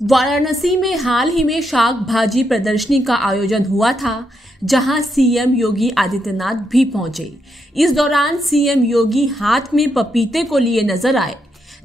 वाराणसी में हाल ही में शाक भाजी प्रदर्शनी का आयोजन हुआ था, जहाँ सीएम योगी आदित्यनाथ भी पहुँचे। इस दौरान सीएम योगी हाथ में पपीते को लिए नज़र आए।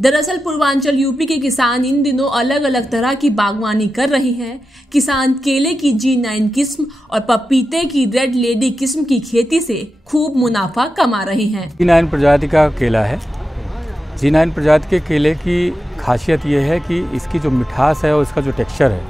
दरअसल पूर्वांचल यूपी के किसान इन दिनों अलग अलग तरह की बागवानी कर रहे हैं। किसान केले की जी नाइन किस्म और पपीते की रेड लेडी किस्म की खेती से खूब मुनाफा कमा रहे हैं। जी नाइन प्रजाति का केला है। जी नाइन प्रजाति के केले की खासियत ये है कि इसकी जो मिठास है और इसका जो टेक्सचर है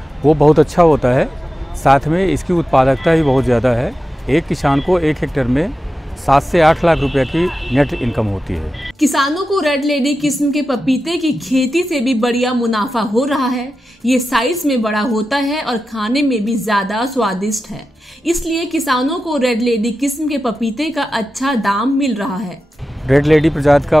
वो बहुत अच्छा होता है। साथ में इसकी उत्पादकता भी बहुत ज़्यादा है। एक किसान को एक हेक्टेयर में सात से आठ लाख रुपए की नेट इनकम होती है। किसानों को रेड लेडी किस्म के पपीते की खेती से भी बढ़िया मुनाफा हो रहा है। ये साइज़ में बड़ा होता है और खाने में भी ज़्यादा स्वादिष्ट है। इसलिए किसानों को रेड लेडी किस्म के पपीते का अच्छा दाम मिल रहा है। रेड लेडी प्रजाति का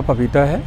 पपीता है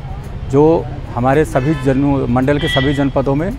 जो हमारे सभी जन मंडल के सभी जनपदों में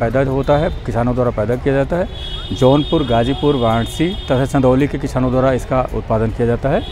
पैदा होता है किसानों द्वारा पैदा किया जाता है। जौनपुर गाजीपुर वाराणसी तथा चंदौली के किसानों द्वारा इसका उत्पादन किया जाता है।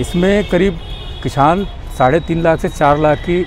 इसमें करीब किसान साढ़े तीन लाख से चार लाख की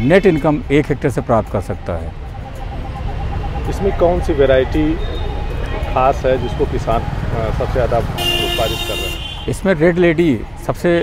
नेट इनकम एक हेक्टेयर से प्राप्त कर सकता है। इसमें कौन सी वैरायटी खास है जिसको किसान सबसे ज़्यादा उत्पादित कर रहे हैं? इसमें रेड लेडी सबसे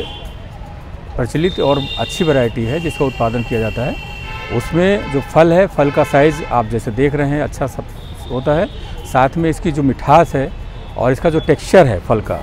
प्रचलित और अच्छी वैरायटी है जिसका उत्पादन किया जाता है। उसमें जो फल है फल का साइज़ आप जैसे देख रहे हैं अच्छा सब होता है। साथ में इसकी जो मिठास है और इसका जो टेक्सचर है फल का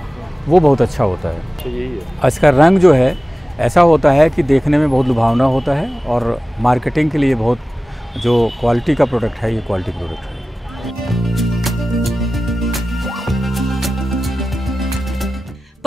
वो बहुत अच्छा होता है। यही है। इसका रंग जो है ऐसा होता है कि देखने में बहुत लुभावना होता है और मार्केटिंग के लिए बहुत जो क्वालिटी का प्रोडक्ट है ये क्वालिटी प्रोडक्ट है।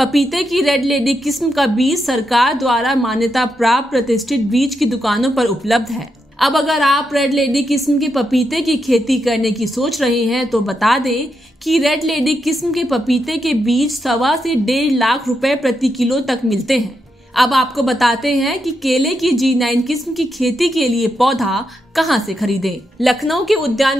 पपीते की रेड लेडी किस्म का बीज सरकार द्वारा मान्यता प्राप्त प्रतिष्ठित बीज की दुकानों पर उपलब्ध है। अब अगर आप रेड लेडी किस्म के पपीते की खेती करने की सोच रहे हैं तो बता दें कि रेड लेडी किस्म के पपीते के बीज सवा से डेढ़ लाख रुपए प्रति किलो तक मिलते हैं। अब आपको बताते हैं कि केले की जी नाइन किस्म की खेती के लिए पौधा कहाँ से खरीदें? लखनऊ के उद्यान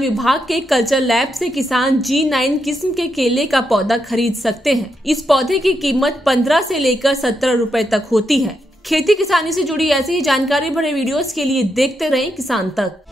विभाग के कल्चर लैब से किसान जी नाइन किस्म के केले का पौधा खरीद सकते हैं। इस पौधे की कीमत पंद्रह से लेकर सत्रह रूपए तक होती है। खेती किसानी से जुड़ी ऐसी ही जानकारी भरे वीडियोस के लिए देखते रहें किसान तक।